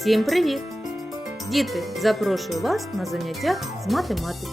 Всім привіт! Діти, запрошую вас на заняття з математики.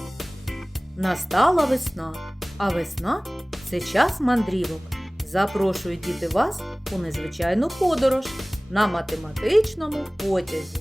Настала весна, а весна це час мандрівок. Запрошую діти вас у незвичайну подорож на математичному потязі.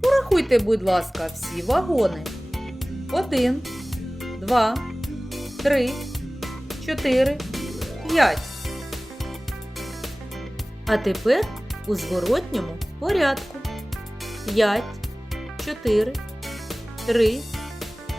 Порахуйте, будь ласка, всі вагони. Один, два, три, чотири, п'ять. А тепер у зворотньому порядку. 5, 4, 3,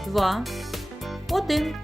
2, 1.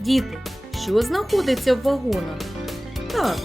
Діти, що знаходиться в вагонах? Так,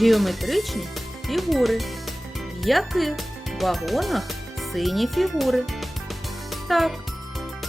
геометричні фігури. В яких вагонах сині фігури? Так,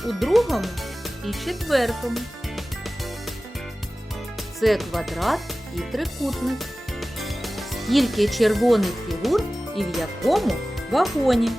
у другому і четвертому. Це квадрат і трикутник. Скільки червоних фігур і в якому вагоні?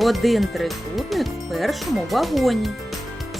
Один трикутник в першому вагоні.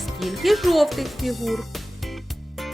Скільки жовтих фігур?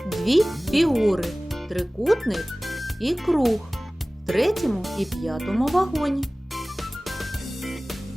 Дві фігури. Трикутник і круг в третьому і п'ятому вагоні.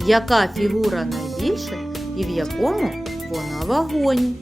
Яка фігура найбільша і в якому вона вагоні?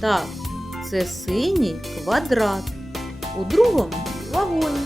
Так, це синій квадрат у другому вагоні.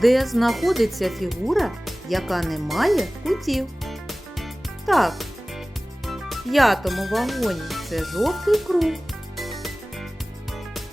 Де знаходиться фігура, яка не має кутів? Так, в п'ятому вагоні це жовтий круг.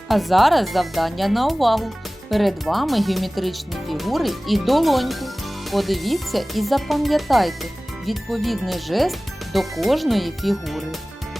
А зараз завдання на увагу. Перед вами геометричні фігури і долоньку. Подивіться і запам'ятайте відповідний жест до кожної фігури.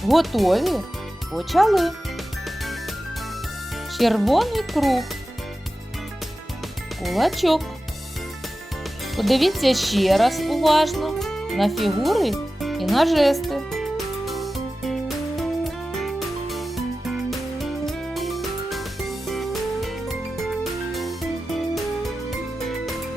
Готові? Почали. Червоний круг. Кулачок. Подивіться ще раз уважно на фігури і на жести.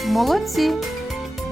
Молодці.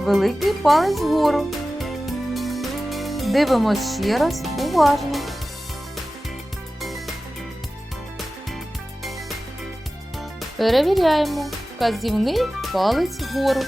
Великий палець вгору. Дивимось ще раз уважно. Перевіряємо. Вказівний палець вгору.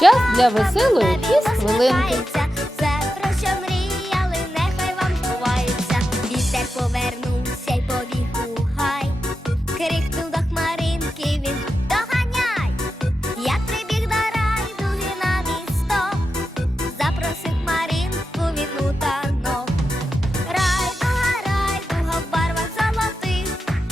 Час для веселої і хвилинки.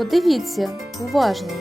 Подивіться уважно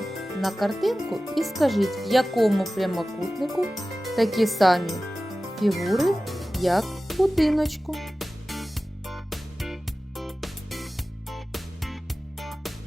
на картинку і скажіть, в якому прямокутнику такі самі фігури, як будиночку.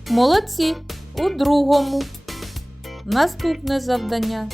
Молодці! У другому. Наступне завдання.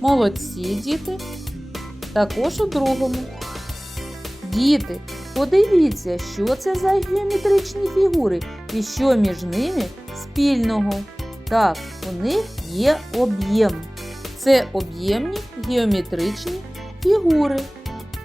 Молодці, діти. Також у другому. Діти, подивіться, що це за геометричні фігури і що між ними спільного. Так, у них є об'єм. Це об'ємні геометричні фігури.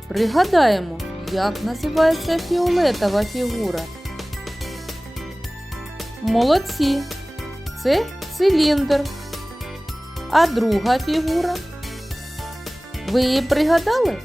Пригадаємо, як називається фіолетова фігура. Молодці. Це циліндр. А друга фігура. Ви її пригадали?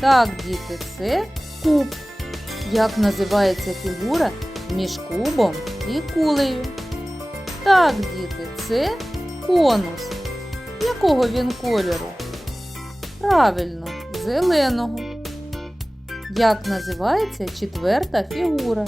Так, діти, це куб. Як називається фігура між кубом і кулею? Так, діти, це конус. Якого він кольору? Правильно, зеленого. Як називається четверта фігура?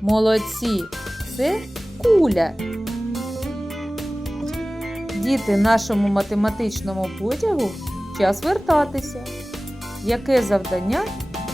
Молодці, це куля. Діти, нашому математичному потягу час вертатися. Яке завдання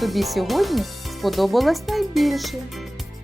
тобі сьогодні сподобалось найбільше?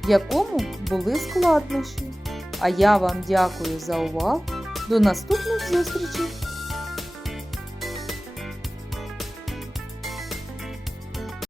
Якому були складнощі? А я вам дякую за увагу. До наступних зустрічей!